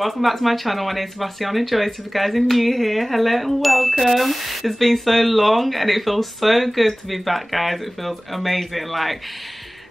welcome back to my channel. My name is Sebastiana Joyce. If you guys are new here hello and welcome. It's been so long and it feels so good to be back guys. It feels amazing. Like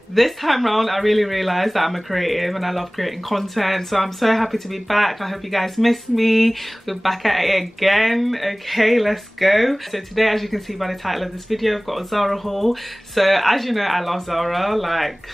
this time around I really realized that I'm a creative and I love creating content. So I'm so happy to be back. I hope you guys missed me. We're back at it again. Okay let's go. So today as you can see by the title of this video I've got a Zara haul so as you know I love Zara. Like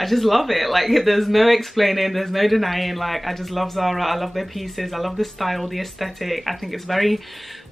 I just love it. Like there's no explaining there's no denying. Like I just love Zara. I love their pieces. I love the style the aesthetic. I think it's very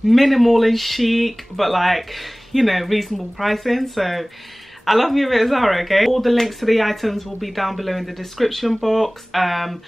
minimal and chic but like you know reasonable pricing. So I love me a bit of Zara, okay? All the links to the items will be down below in the description box. Um,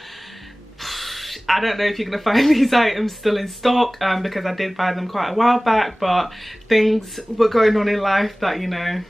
I don't know if you're gonna find these items still in stock um, because I did buy them quite a while back, but things were going on in life that, you know,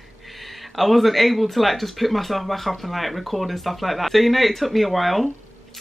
I wasn't able to like just pick myself back up and like record and stuff like that. So, you know, it took me a while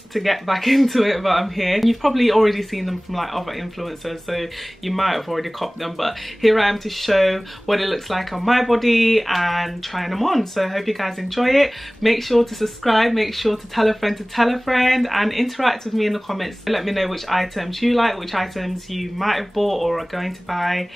to get back into it but I'm here. You've probably already seen them from like other influencers so you might have already copped them but here I am to show what it looks like on my body and trying them on so I hope you guys enjoy it. Make sure to subscribe, make sure to tell a friend to tell a friend and interact with me in the comments. Let me know which items you like, which items you might have bought or are going to buy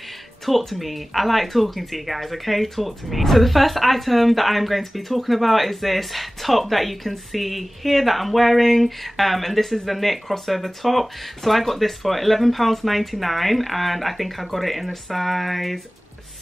talk to me. I like talking to you guys okay? Talk to me. So the first item that i'm going to be talking about is this top that you can see here that i'm wearing. Um, and this is the knit crossover top. So i got this for 11 pounds 99 and i think i got it in the size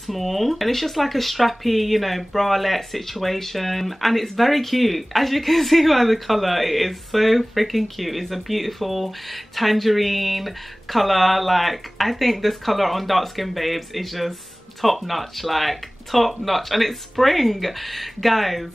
small. And it's just like a strappy you know bralette situation. And it's very cute. As you can see by the color it is so freaking cute. It's a beautiful tangerine color like i think this color on dark skin babes is just top notch. Like top notch. And it's spring. Guys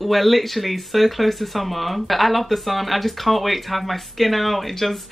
we're literally so close to summer. I love the sun. I just can't wait to have my skin out. It just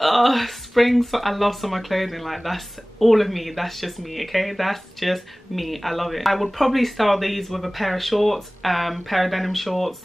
oh spring so i love summer clothing like that's all of me that's just me okay? That's just me i love it. I would probably style these with a pair of shorts um pair of denim shorts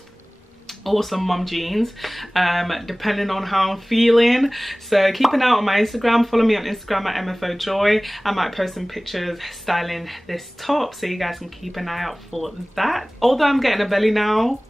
or some mum jeans um, depending on how i'm feeling. So keep an eye on my instagram follow me on instagram at mfo joy. I might post some pictures styling this top so you guys can keep an eye out for that. Although i'm getting a belly now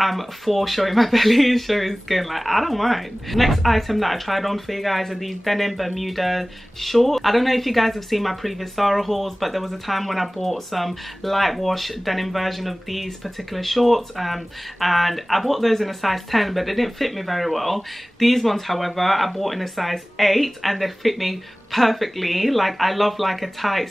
I'm for showing my belly showing skin like I don't mind. Next item that I tried on for you guys are these denim Bermuda shorts. I don't know if you guys have seen my previous Zara hauls but there was a time when I bought some light wash denim version of these particular shorts um, and I bought those in a size 10 but they didn't fit me very well. These ones however I bought in a size 8 and they fit me perfectly. Like I love like a tight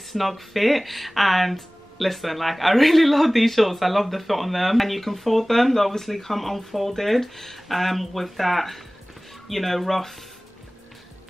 snug fit and listen like i really love these shorts. I love the fit on them. And you can fold them. They obviously come unfolded um, with that you know rough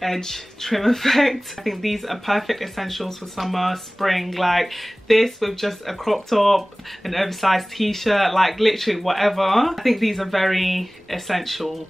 edge trim effect. I think these are perfect essentials for summer spring like this with just a crop top an oversized t-shirt like literally whatever. I think these are very essential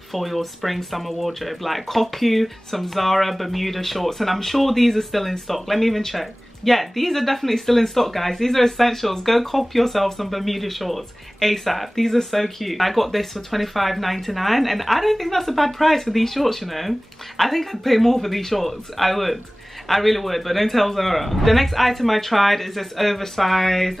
for your spring summer wardrobe like cop you some zara bermuda shorts. And i'm sure these are still in stock. Let me even check yeah these are definitely still in stock guys. These are essentials. Go cop yourself some bermuda shorts asap these are so cute. I got this for 25.99 and i don't think that's a bad price for these shorts you know? I think i'd pay more for these shorts. I would. I really would, but don't tell Zara. The next item I tried is this oversized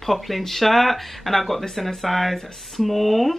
poplin shirt, and I got this in a size small.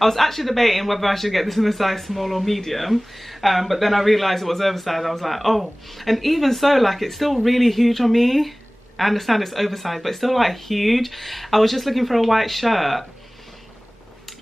I was actually debating whether I should get this in a size small or medium um, but then I realised it was oversized. I was like oh. And even so like it's still really huge on me. I understand it's oversized but it's still like huge. I was just looking for a white shirt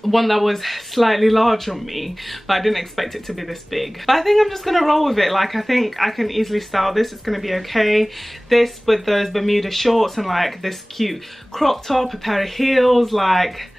one that was slightly large on me but I didn't expect it to be this big. But I think I'm just gonna roll with it. Like I think I can easily style this. It's gonna be okay. This with those Bermuda shorts and like this cute crop top a pair of heels like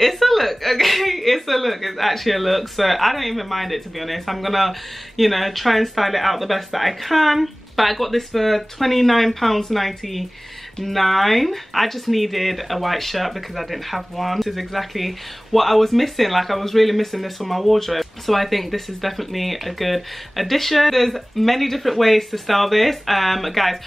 it's a look okay? It's a look. It's actually a look. So i don't even mind it to be honest. I'm gonna you know try and style it out the best that i can. But i got this for 29 pounds 90 nine i just needed a white shirt because i didn't have one. This is exactly what i was missing. Like i was really missing this for my wardrobe so i think this is definitely a good addition. There's many different ways to style this. Um guys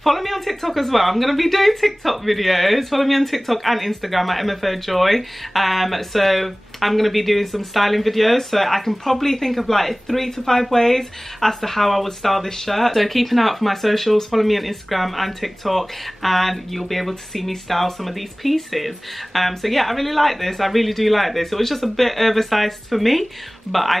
follow me on tiktok as well. I'm gonna be doing tiktok videos. Follow me on tiktok and instagram at mfo joy. Um so I'm going to be doing some styling videos so I can probably think of like three to five ways as to how I would style this shirt. So keep an eye out for my socials, follow me on Instagram and TikTok and you'll be able to see me style some of these pieces. Um, so yeah, I really like this. I really do like this. It was just a bit oversized for me, but I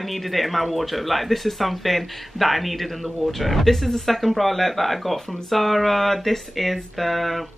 needed it in my wardrobe. Like this is something that I needed in the wardrobe. This is the second bralette that I got from Zara. This is the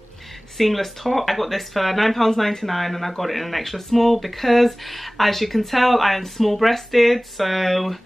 seamless top. I got this for £9.99 and I got it in an extra small because as you can tell I am small breasted so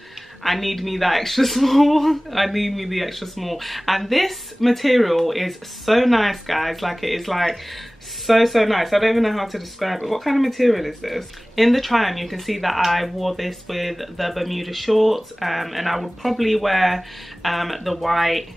I need me that extra small. I need me the extra small. And this material is so nice guys. Like it is like so so nice. I don't even know how to describe it. What kind of material is this? In the try on you can see that I wore this with the Bermuda shorts um, and I would probably wear um, the white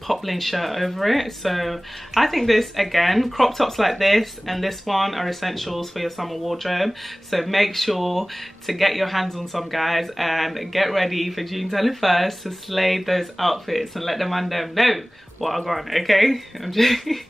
poplin shirt over it. So i think this again crop tops like this and this one are essentials for your summer wardrobe. So make sure to get your hands on some guys and get ready for june 21st to slay those outfits and let the man them know what i got okay? I'm joking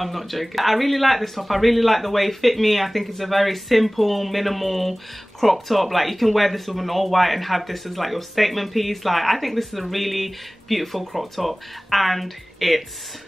I'm not joking. I really like this top. I really like the way it fit me. I think it's a very simple, minimal crop top. Like you can wear this with an all white and have this as like your statement piece. Like I think this is a really beautiful crop top and it's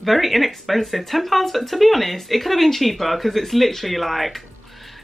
very inexpensive. £10, but to be honest, it could have been cheaper because it's literally like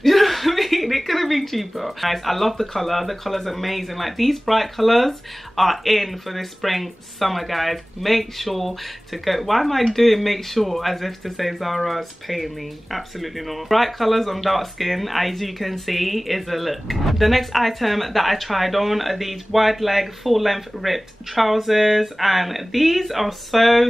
you know what I mean? It could have been cheaper. Guys, I love the colour. The colour's amazing. Like these bright colours are in for this spring, summer, guys. Make sure to go. Why am I doing make sure as if to say Zara's paying me? Absolutely not. Bright colours on dark skin, as you can see, is a look. The next item that I tried on are these wide leg, full length ripped trousers. And these are so,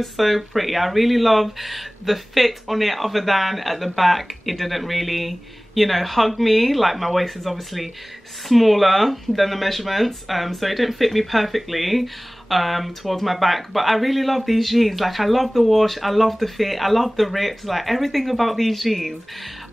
so pretty. I really love the fit on it other than at the back. It didn't really you know hug me. Like my waist is obviously smaller than the measurements um, so it didn't fit me perfectly um, towards my back. But I really love these jeans. Like I love the wash I love the fit I love the rips like everything about these jeans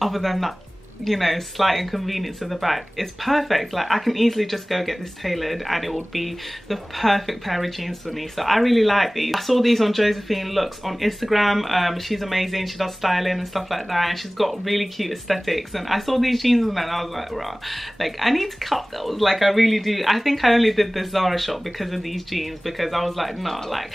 other than that you know slight inconvenience at the back it's perfect. Like i can easily just go get this tailored and it would be the perfect pair of jeans for me. So i really like these. I saw these on josephine looks on instagram. Um, she's amazing. She does styling and stuff like that. And she's got really cute aesthetics. And i saw these jeans and i was like rah. Like i need to cut those. Like i really do. I think i only did this zara shop because of these jeans because i was like no like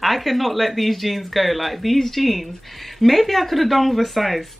i cannot let these jeans go. Like these jeans maybe i could have done with a size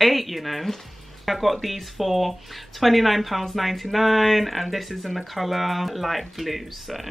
eight you know I got these for £29.99 and this is in the colour light blue. So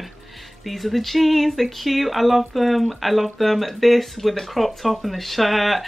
these are the jeans, they're cute, I love them, I love them. This with the crop top and the shirt,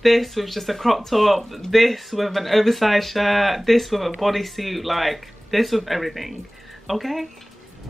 this with just a crop top, this with an oversized shirt, this with a bodysuit, like this with everything, okay?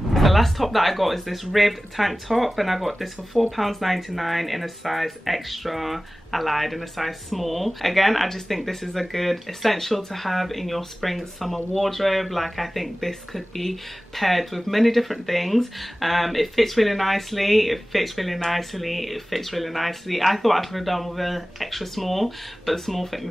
The last top that I got is this ribbed tank top and I got this for £4.99 in a size extra. I lied, in a size small. Again, I just think this is a good essential to have in your spring summer wardrobe. Like I think this could be paired with many different things. Um, it fits really nicely, it fits really nicely, it fits really nicely. I thought I could have done with an extra small, but the small fit me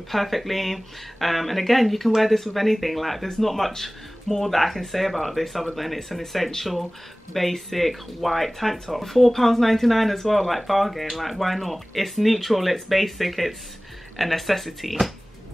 perfectly. Um, and again, you can wear this with anything. Like there's not much more that I can say about this other than it's an essential basic white tank top. £4.99 as well, like bargain, like why not? It's neutral, it's basic, it's a necessity.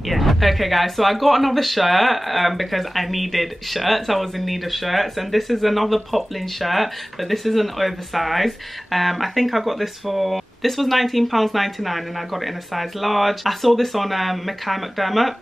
Yeah. Okay guys so i got another shirt um, because i needed shirts. I was in need of shirts and this is another poplin shirt but this is an oversized um, i think i got this for this was 19 pounds 99 and i got it in a size large. I saw this on um Mackay McDermott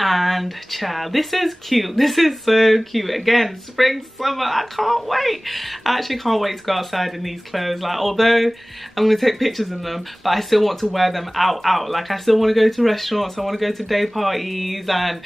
and child this is cute. This is so cute. Again spring summer. I can't wait. I actually can't wait to go outside in these clothes. Like although i'm gonna take pictures in them but i still want to wear them out out. Like i still want to go to restaurants. I want to go to day parties and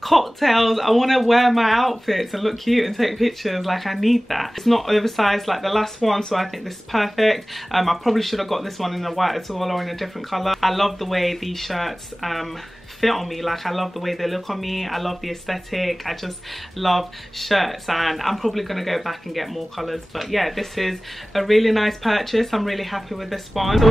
cocktails. I want to wear my outfits and look cute and take pictures. Like i need that. It's not oversized like the last one so i think this is perfect. Um, i probably should have got this one in a white as well or in a different color i love the way these shirts um, fit on me. Like I love the way they look on me. I love the aesthetic. I just love shirts. And I'm probably gonna go back and get more colors. But yeah this is a really nice purchase. I'm really happy with this one. So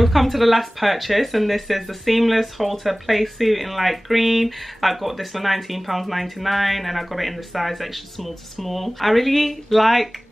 we've come to the last purchase and this is the seamless halter play suit in light green. I got this for 19 pounds 99 and I got it in the size extra small to small. I really like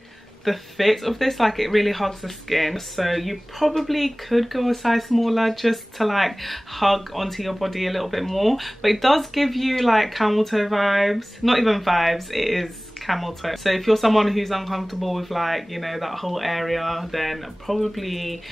the fit of this like it really hugs the skin. So you probably could go a size smaller just to like hug onto your body a little bit more. But it does give you like camel toe vibes. Not even vibes it is camel toe. So if you're someone who's uncomfortable with like you know that whole area then probably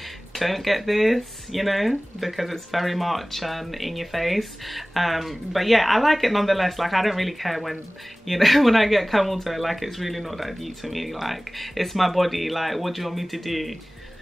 don't get this you know because it's very much um, in your face. Um, but yeah I like it nonetheless. Like I don't really care when you know when I get camel toe like it's really not that deep to me. Like it's my body. Like what do you want me to do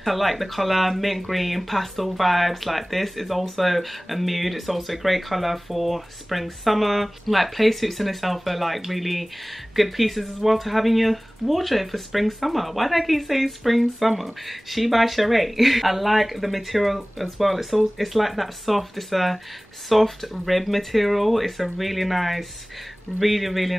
I like the colour mint green pastel vibes like this is also a mood. It's also a great colour for spring summer. Like play suits in itself are like really good pieces as well to have in your wardrobe for spring summer. Why did I keep saying spring summer? She by Sheree. I like the material as well. It's all it's like that soft it's a soft rib material. It's a really nice really really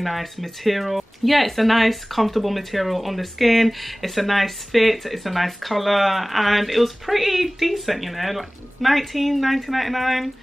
nice material yeah it's a nice comfortable material on the skin. It's a nice fit. It's a nice color. And it was pretty decent you know like 19 1999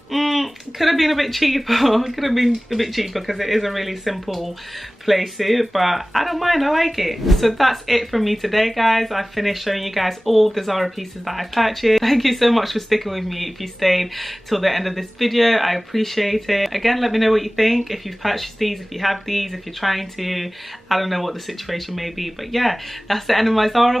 mm, could have been a bit cheaper. Could have been a bit cheaper because it is a really simple play suit but I don't mind I like it. So that's it from me today guys. I finished showing you guys all the Zara pieces that I purchased. Thank you so much for sticking with me if you stayed till the end of this video. I appreciate it. Again let me know what you think if you've purchased these if you have these if you're trying to. I don't know what the situation may be but yeah that's the end of my Zara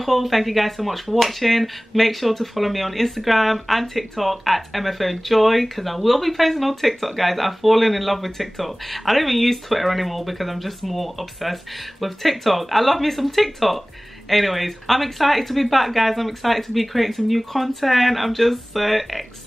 haul. Thank you guys so much for watching. Make sure to follow me on Instagram and TikTok at MFO Joy because I will be posting on TikTok guys I've fallen in love with TikTok I don't even use Twitter anymore because I'm just more obsessed with TikTok. I love me some TikTok. Anyways, I'm excited to be back guys. I'm excited to be creating some new content. I'm just so excited.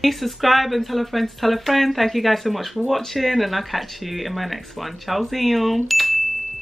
Please subscribe and tell a friend to tell a friend. Thank you guys so much for watching and I'll catch you in my next one. Ciao,